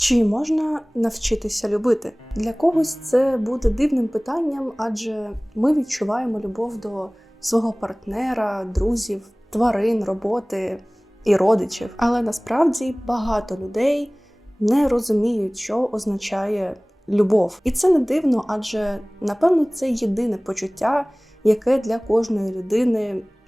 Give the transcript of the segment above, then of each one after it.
Чи можна навчитися любити? Для когось це буде дивним питанням, адже ми відчуваємо любов до свого партнера, друзів, тварин, роботи і родичів. Але насправді багато людей не розуміють, що означає любов. І це не дивно, адже напевно це єдине почуття, яке для кожної людини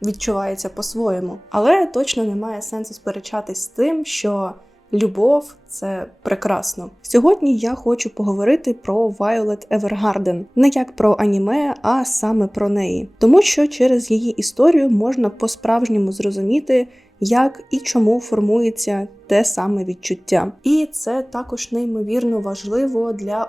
відчувається по-своєму. Але точно немає сенсу сперечатись з тим, що любов це прекрасно. Сьогодні я хочу поговорити про Violet Evergarden. не як про аніме, а саме про неї, тому що через її історію можна по-справжньому зрозуміти. Як і чому формується те саме відчуття, і це також неймовірно важливо для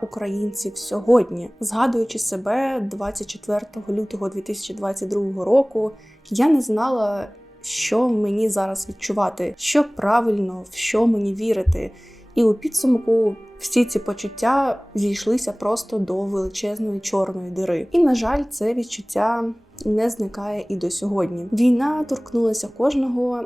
українців сьогодні, згадуючи себе 24 лютого 2022 року, я не знала, що мені зараз відчувати, що правильно, в що мені вірити. І у підсумку всі ці почуття зійшлися просто до величезної чорної дири. І, на жаль, це відчуття не зникає і до сьогодні. Війна торкнулася кожного,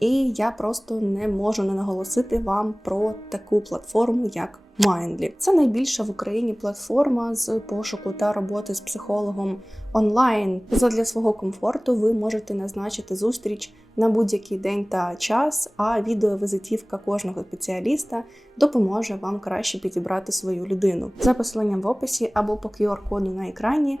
і я просто не можу не наголосити вам про таку платформу, як Mindly. Це найбільша в Україні платформа з пошуку та роботи з психологом онлайн. Задля свого комфорту ви можете назначити зустріч на будь-який день та час, а відеовізитівка кожного спеціаліста допоможе вам краще підібрати свою людину. За посиланням в описі або по QR-коду на екрані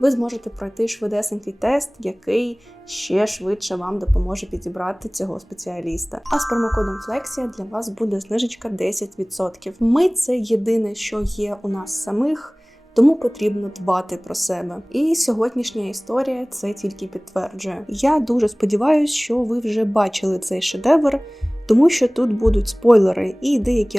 ви зможете пройти швидесенький тест, який ще швидше вам допоможе підібрати цього спеціаліста. А з промокодом Flexia для вас буде знижечка 10%. Ми це єдине, що є у нас самих тому потрібно дбати про себе. І сьогоднішня історія це тільки підтверджує. Я дуже сподіваюся, що ви вже бачили цей шедевр. Тому що тут будуть спойлери, і деякі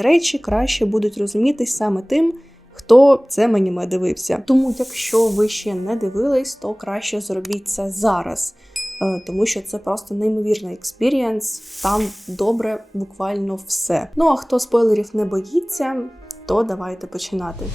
речі краще будуть розумітись саме тим, хто це аніме дивився. Тому, якщо ви ще не дивились, то краще зробіть це зараз, е, тому що це просто неймовірний експірієнс. Там добре, буквально все. Ну а хто спойлерів не боїться, то давайте починати.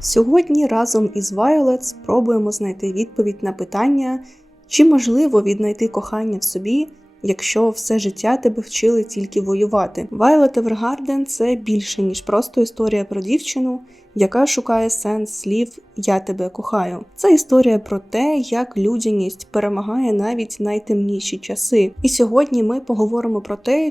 Сьогодні разом із Violet спробуємо знайти відповідь на питання, чи можливо віднайти кохання в собі, якщо все життя тебе вчили тільки воювати. Violet Evergarden – це більше, ніж просто історія про дівчину, яка шукає сенс слів Я тебе кохаю. Це історія про те, як людяність перемагає навіть найтемніші часи. І сьогодні ми поговоримо про те,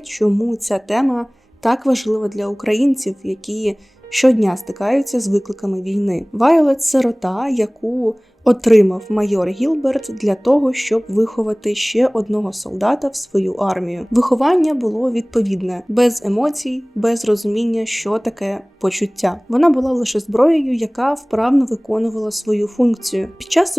чому ця тема так важлива для українців, які щодня стикаються з викликами війни. Вайолет сирота, яку отримав майор Гілберт для того, щоб виховати ще одного солдата в свою армію. Виховання було відповідне, без емоцій, без розуміння, що таке почуття. Вона була лише зброєю, яка вправно виконувала свою функцію. Під час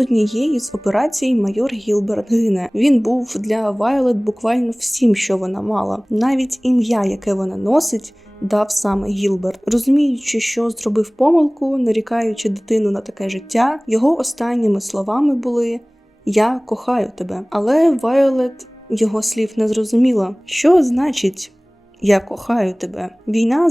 однієї з операцій майор Гілберт гине. Він був для Вайолет буквально всім, що вона мала, навіть ім'я, яке вона носить дав саме Гілберт. Розуміючи, що зробив помилку, нарікаючи дитину на таке життя, його останніми словами були Я кохаю тебе. Але Вайолет його слів не зрозуміла. Що значить Я кохаю тебе? Війна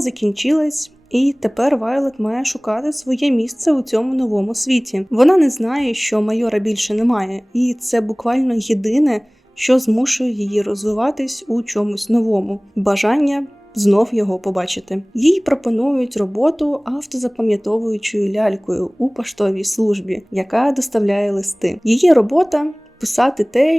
закінчилась. І тепер Вайлет має шукати своє місце у цьому новому світі. Вона не знає, що майора більше немає, і це буквально єдине, що змушує її розвиватись у чомусь новому. Бажання знов його побачити. Їй пропонують роботу автозапам'ятовуючою лялькою у поштовій службі, яка доставляє листи. Її робота. Писати те,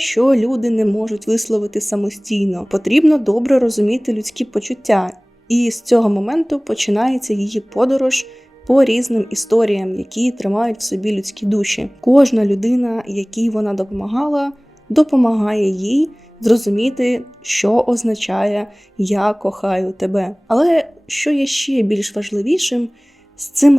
що люди не можуть висловити самостійно, потрібно добре розуміти людські почуття, і з цього моменту починається її подорож по різним історіям, які тримають в собі людські душі. Кожна людина, якій вона допомагала, допомагає їй зрозуміти, що означає Я кохаю тебе. Але що є ще більш важливішим, з цим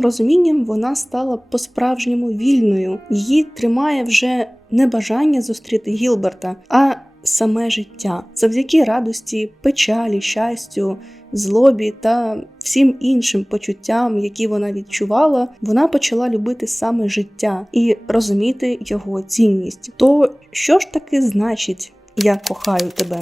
розумінням вона стала по-справжньому вільною. Її тримає вже не бажання зустріти Гілберта, а саме життя завдяки радості, печалі, щастю. Злобі та всім іншим почуттям, які вона відчувала, вона почала любити саме життя і розуміти його цінність. То що ж таки значить я кохаю тебе.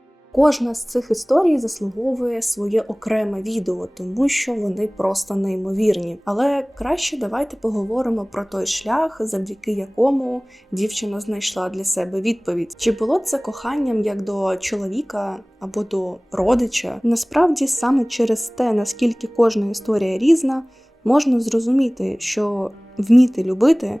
Кожна з цих історій заслуговує своє окреме відео, тому що вони просто неймовірні. Але краще давайте поговоримо про той шлях, завдяки якому дівчина знайшла для себе відповідь. Чи було це коханням як до чоловіка або до родича? Насправді саме через те, наскільки кожна історія різна, можна зрозуміти, що вміти любити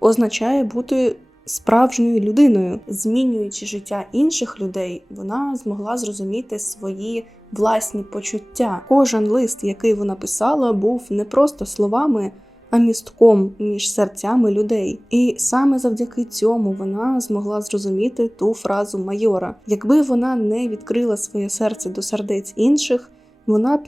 означає бути справжньою людиною, змінюючи життя інших людей, вона змогла зрозуміти свої власні почуття. Кожен лист, який вона писала, був не просто словами. А містком між серцями людей, і саме завдяки цьому вона змогла зрозуміти ту фразу майора. Якби вона не відкрила своє серце до сердець інших, вона б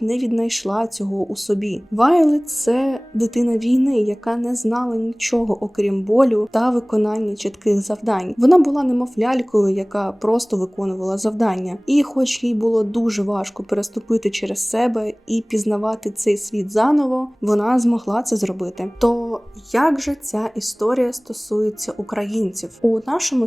не віднайшла цього у собі. Вайлет це дитина війни, яка не знала нічого окрім болю та виконання чітких завдань. Вона була немовлялькою, яка просто виконувала завдання. І, хоч їй було дуже важко переступити через себе і пізнавати цей світ заново, вона змогла це зробити. То як же ця історія стосується українців у нашому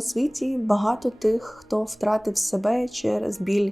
світі? Багато тих, хто втратив себе через біль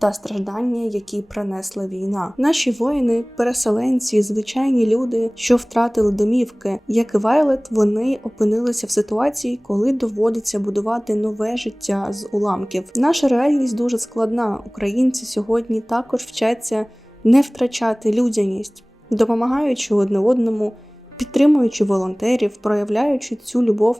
та страждання, які принесла війна. Наші воїни, переселенці, звичайні люди, що втратили домівки, як і Вайлет, вони опинилися в ситуації, коли доводиться будувати нове життя з уламків. Наша реальність дуже складна. Українці сьогодні також вчаться не втрачати людяність, допомагаючи одне одному підтримуючи волонтерів, проявляючи цю любов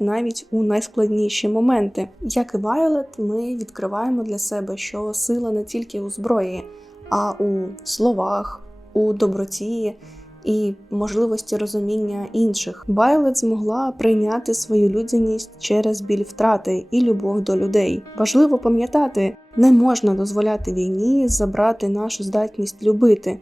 навіть у найскладніші моменти. Як і Вайолет, ми відкриваємо для себе, що сила не тільки у зброї, а у словах, у доброті. І можливості розуміння інших Вайлет змогла прийняти свою людяність через біль втрати і любов до людей. Важливо пам'ятати, не можна дозволяти війні забрати нашу здатність любити,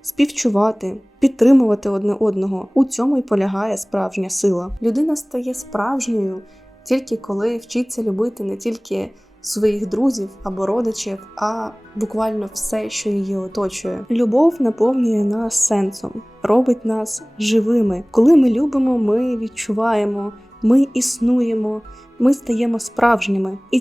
співчувати, підтримувати одне одного. У цьому й полягає справжня сила. Людина стає справжньою тільки коли вчиться любити не тільки своїх друзів або родичів, а буквально все, що її оточує. Любов наповнює нас сенсом, робить нас живими. Коли ми любимо, ми відчуваємо. Ми існуємо, ми стаємо справжніми, і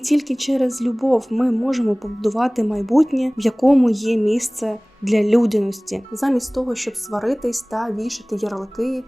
тільки через любов ми можемо побудувати майбутнє, в якому є місце для людяності. Замість того, щоб сваритись та вішати ярлики,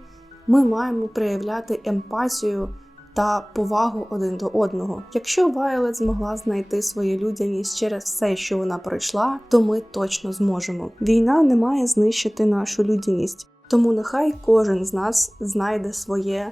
ми маємо проявляти емпатію та повагу один до одного. Якщо Вайлет змогла знайти свою людяність через все, що вона пройшла, то ми точно зможемо. Війна не має знищити нашу людяність, тому нехай кожен з нас знайде своє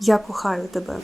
я кохаю тебе.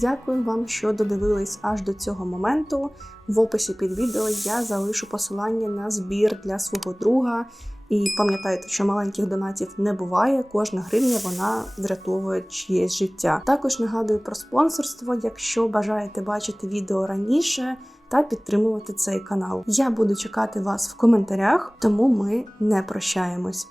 Дякую вам, що додивились аж до цього моменту. В описі під відео я залишу посилання на збір для свого друга. І пам'ятайте, що маленьких донатів не буває. Кожна гривня вона врятовує чиєсь життя. Також нагадую про спонсорство, якщо бажаєте бачити відео раніше та підтримувати цей канал. Я буду чекати вас в коментарях, тому ми не прощаємось.